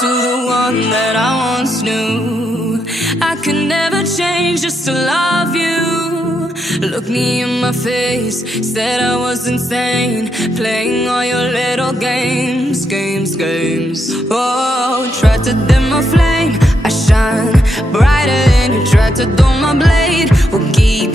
to the one that I once knew. I could never change just to love you. Look me in my face, said I was insane. Playing all your little games, games, games. Oh, tried to dim my flame. I shine brighter than you tried to dull my blade. We'll keep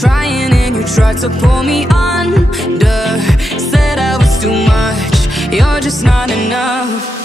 trying, and you tried to pull me under. Said I was too much, you're just not enough.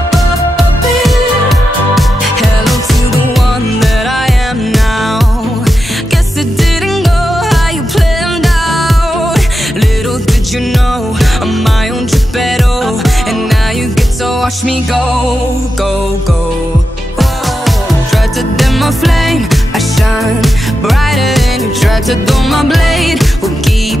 Watch me go, go, go. Oh, to dim my flame, I shine brighter than you tried to dull my blade. We'll keep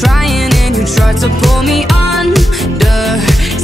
trying, and you tried to pull me under.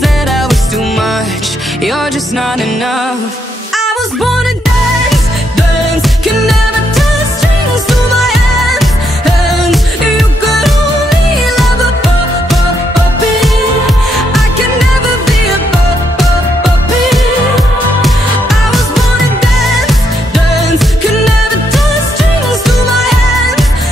Said I was too much, you're just not enough. I was born to dance, dance. Can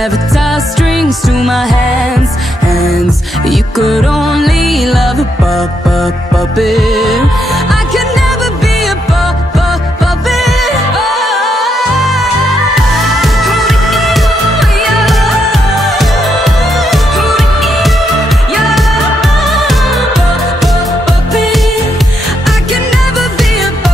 never tie strings to my hands, hands. You could only love a pu- pu- puppet.